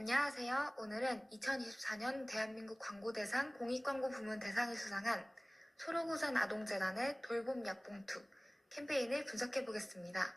안녕하세요. 오늘은 2024년 대한민국 광고대상 공익광고 부문 대상을 수상한 초록우산 아동재단의 돌봄 약봉투 캠페인을 분석해 보겠습니다.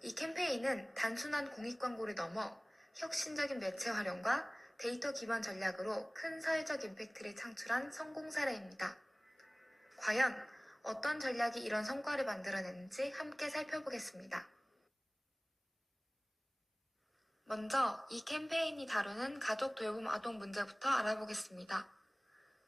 이 캠페인은 단순한 공익광고를 넘어 혁신적인 매체 활용과 데이터 기반 전략으로 큰 사회적 임팩트를 창출한 성공 사례입니다. 과연 어떤 전략이 이런 성과를 만들어냈는지 함께 살펴보겠습니다. 먼저 이 캠페인이 다루는 가족 돌봄 아동 문제부터 알아보겠습니다.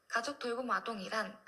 가족 돌봄 아동이란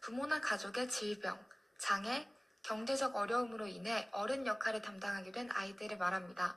부모나 가족의 질병, 장애, 경제적 어려움으로 인해 어른 역할을 담당하게 된 아이들을 말합니다.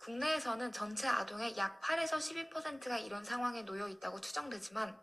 국내에서는 전체 아동의 약 8에서 12%가 이런 상황에 놓여 있다고 추정되지만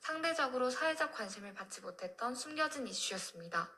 상대적으로 사회적 관심을 받지 못했던 숨겨진 이슈였습니다.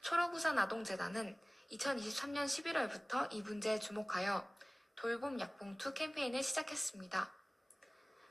초록우산 아동재단은 2023년 11월부터 이 문제에 주목하여 돌봄 약봉투 캠페인을 시작했습니다.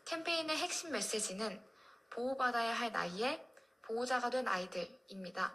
캠페인의 핵심 메시지는 보호받아야 할 나이에 보호자가 된 아이들입니다.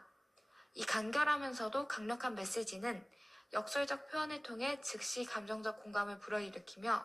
이 간결하면서도 강력한 메시지는 역설적 표현을 통해 즉시 감정적 공감을 불어일으키며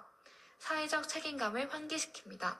사회적 책임감을 환기시킵니다.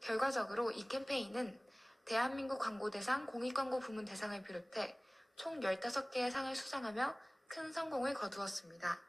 결과적으로 이 캠페인은 대한민국 광고대상 공익광고 부문 대상을 비롯해 총 15개의 상을 수상하며 큰 성공을 거두었습니다.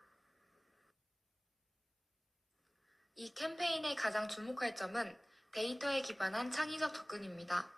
이 캠페인의 가장 주목할 점은 데이터에 기반한 창의적 접근입니다.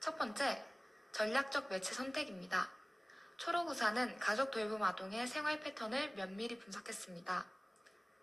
첫 번째, 전략적 매체 선택입니다. 초록우산은 가족 돌봄 아동의 생활 패턴을 면밀히 분석했습니다.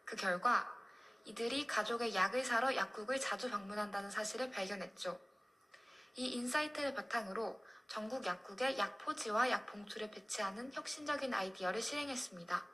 그 결과 이들이 가족의 약을 사러 약국을 자주 방문한다는 사실을 발견했죠. 이 인사이트를 바탕으로 전국 약국에 약 포지와 약 봉투를 배치하는 혁신적인 아이디어를 실행했습니다.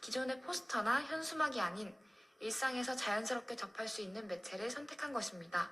기존의 포스터나 현수막이 아닌 일상에서 자연스럽게 접할 수 있는 매체를 선택한 것입니다.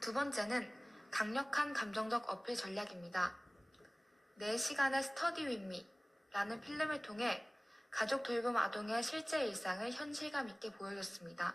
두 번째는 강력한 감정적 어필 전략입니다. 내 시간의 스터디 윗미 라는 필름을 통해 가족 돌봄 아동의 실제 일상을 현실감 있게 보여줬습니다.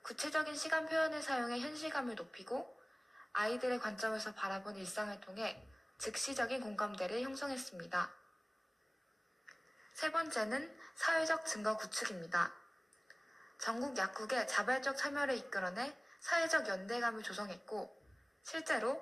구체적인 시간 표현을 사용해 현실감을 높이고 아이들의 관점에서 바라본 일상을 통해 즉시적인 공감대를 형성했습니다. 세 번째는 사회적 증거 구축입니다. 전국 약국의 자발적 참여를 이끌어내 사회적 연대감을 조성했고 실제로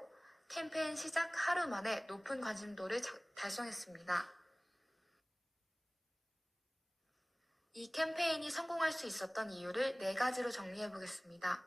캠페인 시작 하루 만에 높은 관심도를 자- 달성했습니다. 이 캠페인이 성공할 수 있었던 이유를 네 가지로 정리해 보겠습니다.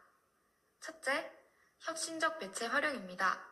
첫째, 혁신적 매체 활용입니다.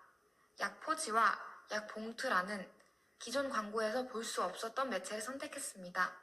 약 포지와 약 봉투라는 기존 광고에서 볼 수 없었던 매체를 선택했습니다.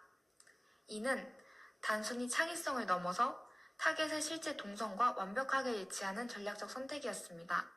이는 단순히 창의성을 넘어서 타겟의 실제 동선과 완벽하게 일치하는 전략적 선택이었습니다.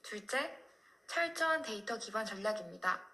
둘째, 철저한 데이터 기반 전략입니다.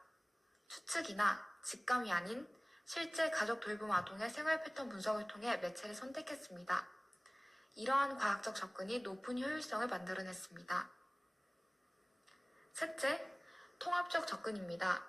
추측이나 직감이 아닌 실제 가족 돌봄 아동의 생활 패턴 분석을 통해 매체를 선택했습니다. 이러한 과학적 접근이 높은 효율성을 만들어냈습니다. 셋째, 통합적 접근입니다.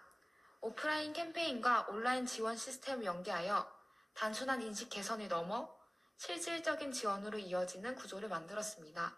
오프라인 캠페인과 온라인 지원 시스템을 연계하여 단순한 인식 개선을 넘어 실질적인 지원으로 이어지는 구조를 만들었습니다.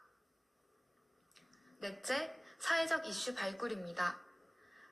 넷째, 사회적 이슈 발굴입니다.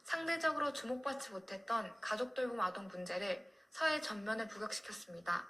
상대적으로 주목받지 못했던 가족 돌봄 아동 문제를 사회 전면에 부각시켰습니다.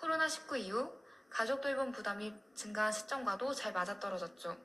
코로나19 이후 가족 돌봄 부담이 증가한 시점과도 잘 맞아떨어졌죠.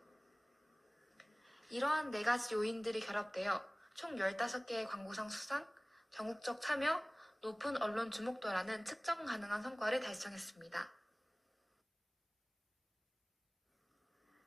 이러한 네 가지 요인들이 결합되어 총 15개의 광고상 수상, 전국적 참여, 높은 언론 주목도라는 측정 가능한 성과를 달성했습니다.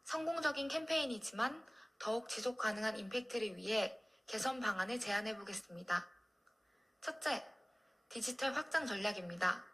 성공적인 캠페인이지만 더욱 지속 가능한 임팩트를 위해 개선 방안을 제안해 보겠습니다. 첫째, 디지털 확장 전략입니다.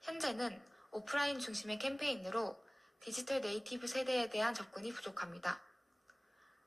현재는 오프라인 중심의 캠페인으로 디지털 네이티브 세대에 대한 접근이 부족합니다.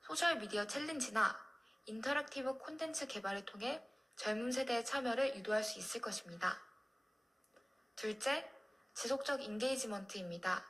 소셜미디어 챌린지나 인터랙티브 콘텐츠 개발을 통해 젊은 세대의 참여를 유도할 수 있을 것입니다. 둘째, 지속적 인게이지먼트입니다.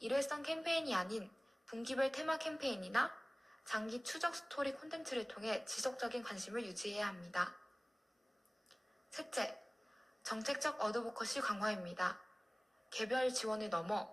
일회성 캠페인이 아닌 분기별 테마 캠페인이나 장기 추적 스토리 콘텐츠를 통해 지속적인 관심을 유지해야 합니다. 셋째, 정책적 어드보커시 강화입니다. 개별 지원을 넘어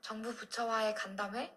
정부 부처와의 간담회,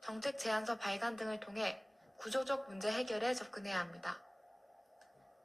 정책 제안서 발간 등을 통해 구조적 문제 해결에 접근해야 합니다.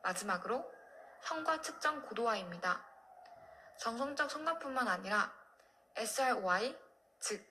마지막으로 형과 측정 고도화입니다. 정성적 성과뿐만 아니라 SROI, 즉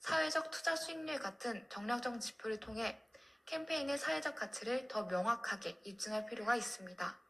사회적 투자 수익률 같은 정략적 지표를 통해 캠페인의 사회적 가치를 더 명확하게 입증할 필요가 있습니다.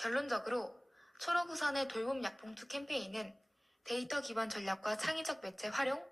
결론적으로 초록우산의 돌봄 약봉투 캠페인은 데이터 기반 전략과 창의적 매체 활용,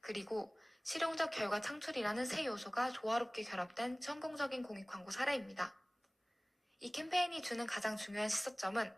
그리고 실용적 결과 창출이라는 세 요소가 조화롭게 결합된 성공적인 공익 광고 사례입니다. 이 캠페인이 주는 가장 중요한 시사점은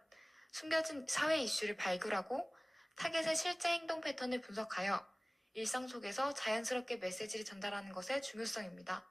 숨겨진 사회 이슈를 발굴하고 타겟의 실제 행동 패턴을 분석하여 일상 속에서 자연스럽게 메시지를 전달하는 것의 중요성입니다.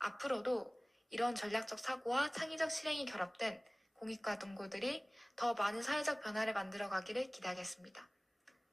앞으로도 이런 전략적 사고와 창의적 실행이 결합된 공익과 동고들이 더 많은 사회적 변화를 만들어가기를 기대하겠습니다.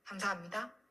감사합니다.